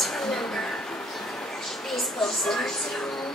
Remember, baseball starts at home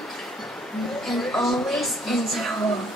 and always ends at home.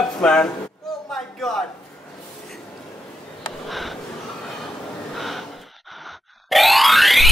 I'm taking plugs, man. Oh my god.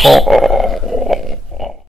Oh.